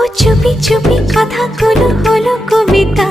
ও চুপি চুপি কথাগুলো হলো কবিতা।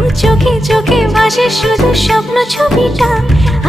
ও চোখে চোখে ভাসে শুধু স্বপ্ন ছবিটা।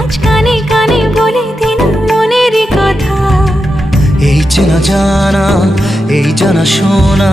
আজ কানে কানে বলে দিন মনেরই কথা। এই চেনা জানা, এই জানা শোনা